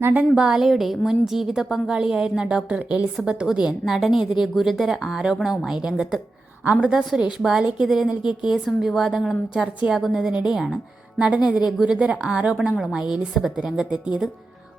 നടൻ ബാലയുടെ മുൻ ജീവിത പങ്കാളിയായിരുന്ന ഡോക്ടർ എലിസബത്ത് ഉദയൻ നടനെതിരെ ഗുരുതര ആരോപണവുമായി രംഗത്ത്. അമൃത സുരേഷ് ബാലയ്ക്കെതിരെ നൽകിയ കേസും വിവാദങ്ങളും ചർച്ചയാകുന്നതിനിടെയാണ് നടനെതിരെ ഗുരുതര ആരോപണങ്ങളുമായി എലിസബത്ത് രംഗത്തെത്തിയത്.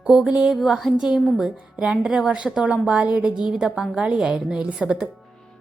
കോഹ്ലിയെ വിവാഹം ചെയ്യും മുമ്പ് രണ്ടര വർഷത്തോളം ബാലയുടെ ജീവിത പങ്കാളിയായിരുന്നു എലിസബത്ത്.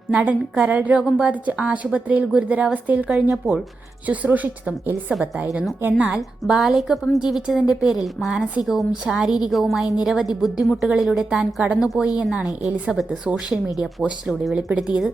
നടൻ കരൾ രോഗം ബാധിച്ച് ആശുപത്രിയിൽ ഗുരുതരാവസ്ഥയിൽ കഴിഞ്ഞപ്പോൾ ശുശ്രൂഷിച്ചതും എലിസബത്തായിരുന്നു. എന്നാൽ ബാലയ്ക്കൊപ്പം ജീവിച്ചതിന്റെ പേരിൽ മാനസികവും ശാരീരികവുമായി നിരവധി ബുദ്ധിമുട്ടുകളിലൂടെ താൻ കടന്നുപോയി എന്നാണ് എലിസബത്ത് സോഷ്യൽ മീഡിയ പോസ്റ്റിലൂടെ വെളിപ്പെടുത്തിയത്.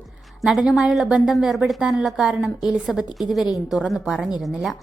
നടനുമായുള്ള ബന്ധം വേർപെടുത്താനുള്ള കാരണം എലിസബത്ത് ഇതുവരെയും തുറന്നു പറഞ്ഞിരുന്നില്ല.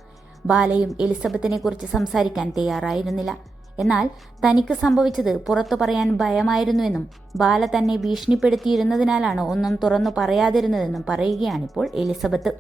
ബാലയും എലിസബത്തിനെ കുറിച്ച് സംസാരിക്കാൻ തയ്യാറായിരുന്നില്ല. എന്നാൽ തനിക്ക് സംഭവിച്ചത് പുറത്തു പറയാൻ ഭയമായിരുന്നുവെന്നും ബാല തന്നെ ഭീഷണിപ്പെടുത്തിയിരുന്നതിനാലാണ് ഒന്നും തുറന്നു പറയാതിരുന്നതെന്നും പറയുകയാണിപ്പോൾ എലിസബത്ത്.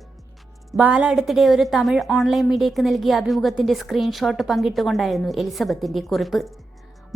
ബാല അടുത്തിടെ ഒരു തമിഴ് ഓൺലൈൻ മീഡിയയ്ക്ക് നൽകിയ അഭിമുഖത്തിന്റെ സ്ക്രീൻഷോട്ട് പങ്കിട്ടുകൊണ്ടായിരുന്നു എലിസബത്തിന്റെ കുറിപ്പ്.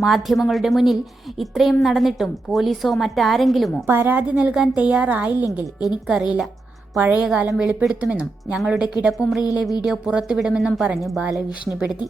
മാധ്യമങ്ങളുടെ മുന്നിൽ ഇത്രയും നടന്നിട്ടും പോലീസോ മറ്റാരെങ്കിലുമോ പരാതി നൽകാൻ തയ്യാറായില്ലെങ്കിൽ എനിക്കറിയില്ല. പഴയകാലം വെളിപ്പെടുത്തുമെന്നും ഞങ്ങളുടെ കിടപ്പുമുറിയിലെ വീഡിയോ പുറത്തുവിടുമെന്നും പറഞ്ഞ് ബാല ഭീഷണിപ്പെടുത്തി.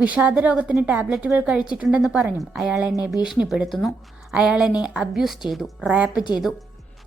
വിഷാദരോഗത്തിന് ടാബ്ലറ്റുകൾ കഴിച്ചിട്ടുണ്ടെന്ന് പറഞ്ഞും അയാൾ എന്നെ ഭീഷണിപ്പെടുത്തുന്നു. അയാൾ എന്നെ അബ്യൂസ് ചെയ്തു റാപ്പ് ചെയ്തു.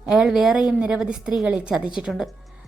അയാൾ വേറെയും നിരവധി സ്ത്രീകളെ ചതിച്ചിട്ടുണ്ട്.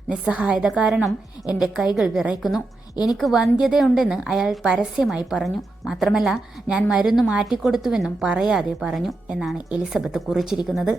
നിസ്സഹായത കാരണം എന്റെ കൈകൾ വിറയ്ക്കുന്നു. എനിക്ക് വന്ധ്യതയുണ്ടെന്ന് അയാൾ പരസ്യമായി പറഞ്ഞു. മാത്രമല്ല ഞാൻ മരുന്ന് മാറ്റിക്കൊടുത്തുവെന്നും പറയാതെ പറഞ്ഞു എന്നാണ് എലിസബത്ത് കുറിച്ചിരിക്കുന്നത്.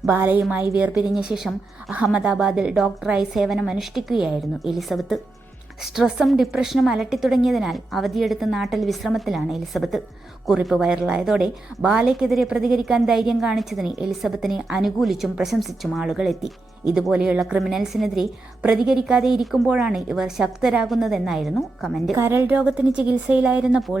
ബാലയുമായി വേർപിരിഞ്ഞ ശേഷം അഹമ്മദാബാദിൽ ഡോക്ടറായി സേവനമനുഷ്ഠിക്കുകയായിരുന്നു എലിസബത്ത്. സ്ട്രെസ്സും ഡിപ്രഷനും അലട്ടിത്തുടങ്ങിയതിനാൽ അവധിയെടുത്ത് നാട്ടിൽ വിശ്രമത്തിലാണ് എലിസബത്ത്. കുറിപ്പ് വൈറലായതോടെ ബാലയ്ക്കെതിരെ പ്രതികരിക്കാൻ ധൈര്യം കാണിച്ചതിന് എലിസബത്തിനെ അനുകൂലിച്ചും പ്രശംസിച്ചും ആളുകൾ എത്തി ഇതുപോലെയുള്ള ക്രിമിനൽസിനെതിരെ പ്രതികരിക്കാതെ ഇരിക്കുമ്പോഴാണ് ഇവർ ശക്തരാകുന്നതെന്നായിരുന്നു കമന്റ്. കരൾ രോഗത്തിന് ചികിത്സയിലായിരുന്നപ്പോൾ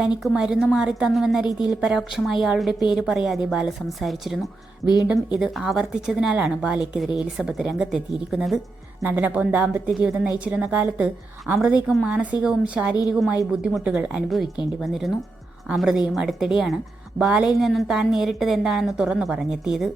തനിക്ക് മരുന്ന് മാറിത്തന്നുവെന്ന രീതിയിൽ പരോക്ഷമായി ആളുടെ പേര് പറയാതെ ബാല സംസാരിച്ചിരുന്നു. വീണ്ടും ഇത് ആവർത്തിച്ചതിനാലാണ് ബാലയ്ക്കെതിരെ എലിസബത്ത് രംഗത്തെത്തിയിരിക്കുന്നത്. നടനൊപ്പം ദാമ്പത്യ ജീവിതം നയിച്ചിരുന്ന കാലത്ത് അമൃതയ്ക്കും മാനസികവും ശാരീരികവുമായി ബുദ്ധിമുട്ടുകൾ അനുഭവിക്കേണ്ടി വന്നിരുന്നു. അമൃതയും അടുത്തിടെയാണ് ബാലയിൽ നിന്നും താൻ നേരിട്ടത് എന്താണെന്ന് തുറന്നു പറഞ്ഞെത്തിയത്.